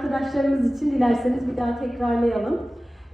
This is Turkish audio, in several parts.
arkadaşlarımız için dilerseniz bir daha tekrarlayalım.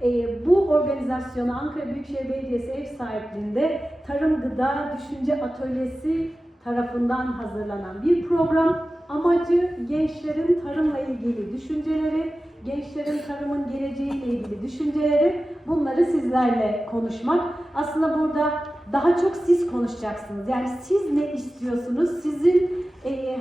Ee, bu organizasyonu Ankara Büyükşehir Belediyesi ev sahipliğinde Tarım Gıda Düşünce Atölyesi tarafından hazırlanan bir program. Amacı gençlerin tarımla ilgili düşünceleri, gençlerin tarımın geleceğiyle ilgili düşünceleri bunları sizlerle konuşmak. Aslında burada daha çok siz konuşacaksınız. Yani siz ne istiyorsunuz? Sizin e,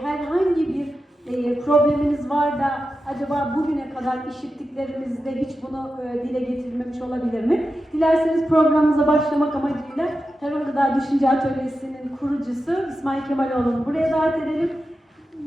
herhangi bir e, probleminiz var da acaba bugüne kadar işittiklerinizde hiç bunu e, dile getirmemiş olabilir mi? Dilerseniz programımıza başlamak amacıyla Tarım Gıda Düşünce Atölyesi'nin kurucusu İsmail Kemaloğlu'nu buraya davet edelim.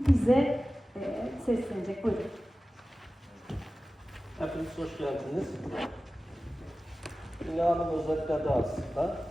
Bize e, seslenecek. Buyurun. Hepiniz hoş geldiniz. Dünyanın özetledi aslında.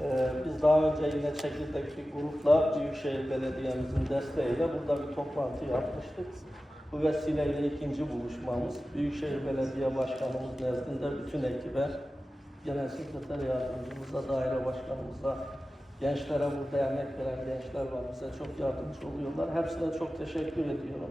Ee, biz daha önce yine çekirdek bir grupla Büyükşehir Belediye'mizin desteğiyle burada bir toplantı yapmıştık. Bu vesileyle ikinci buluşmamız. Büyükşehir Belediye Başkanımız nezdinde bütün ekibe, Genel Sekreter Yardımcımıza, Daire Başkanımıza, gençlere burada emek veren gençler var. Bize çok yardımcı oluyorlar. Hepsine çok teşekkür ediyorum.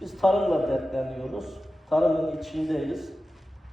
Biz tarımla dertleniyoruz. Tarımın içindeyiz.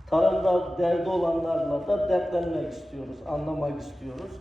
Tarımda derdi olanlarla da dertlenmek istiyoruz, anlamak istiyoruz.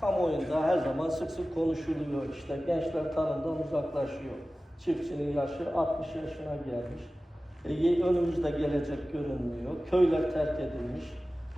Kamuoyunda her zaman sık sık konuşuluyor işte gençler tarımdan uzaklaşıyor. Çiftçinin yaşı 60 yaşına gelmiş. E, önümüzde gelecek görünmüyor. Köyler terk edilmiş.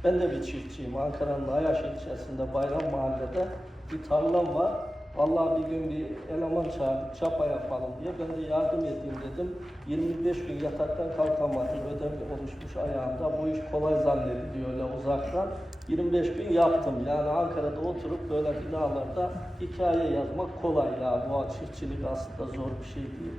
Ben de bir çiftçiyim. Ankara'nın Ayaş ilçesinde Bayram Mahalle'de bir tarlam var. Vallahi bir gün bir eleman çağırdık, çapa yapalım diye. Ben de yardım edeyim dedim. 25 gün yataktan kalkamadım. Ödem oluşmuş ayağımda. Bu iş kolay zannediliyor öyle uzaktan. 25 gün yaptım. Yani Ankara'da oturup böyle binalarda hikaye yazmak kolay ya. Bu çiftçilik aslında zor bir şey değil.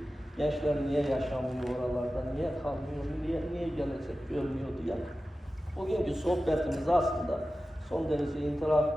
Gençler niye yaşamıyor oralarda, niye kalmıyor, niye, niye gelecek görmüyor diye. Bugünkü sohbetimiz aslında son derece interak,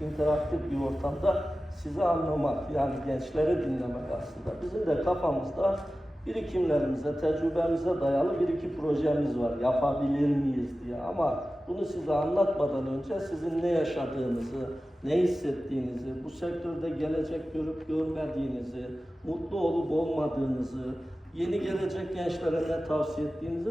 interaktif bir ortamda sizi anlamak, yani gençleri dinlemek aslında. Bizim de kafamızda birikimlerimize, tecrübemize dayalı bir iki projemiz var. Yapabilir miyiz diye. Ama bunu size anlatmadan önce sizin ne yaşadığınızı, ne hissettiğinizi, bu sektörde gelecek görüp görmediğinizi, mutlu olup olmadığınızı, yeni gelecek gençlere ne tavsiye ettiğinizi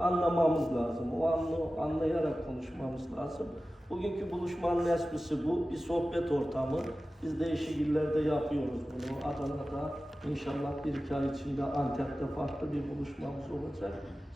anlamamız lazım. O anlı, anlayarak konuşmamız lazım. Bugünkü buluşmanın esprisi bu. Bir sohbet ortamı. Biz değişik illerde yapıyoruz bunu. Adana'da inşallah bir iki ay içinde Antep'te farklı bir buluşmamız olacak.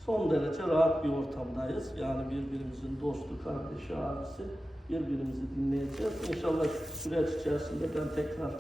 Son derece rahat bir ortamdayız. Yani birbirimizin dostu, kardeşi, abisi birbirimizi dinleyeceğiz. İnşallah süreç içerisinde ben tekrar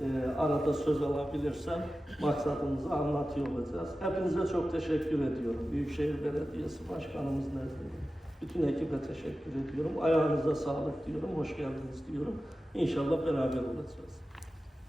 e, arada söz alabilirsem maksadımızı anlatıyor olacağız. Hepinize çok teşekkür ediyorum. Büyükşehir Belediyesi Başkanımız nezdinde. Bütün ekibe teşekkür ediyorum. Ayağınıza sağlık diyorum. Hoş geldiniz diyorum. İnşallah beraber olacağız.